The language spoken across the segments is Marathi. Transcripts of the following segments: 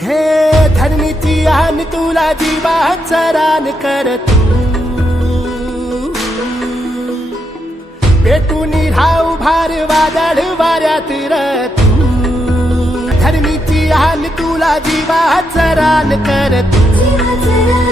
हे धरणीची आन तुला जीवाचा रान कर तू. पेटून राहू भार वादळ वाऱ्यात तू धरणीची आन तुला जीवाचा रान कर तू.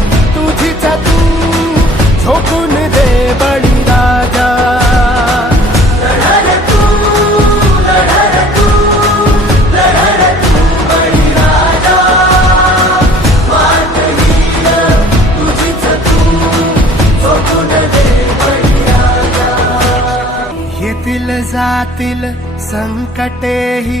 जातील संकटेही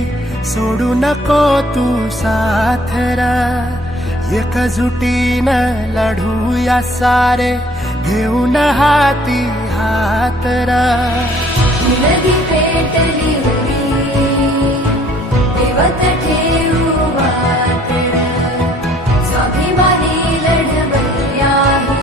सोडू नको तू साथरा एकजुटीनं लढूया सारे घेऊन हाती हातरा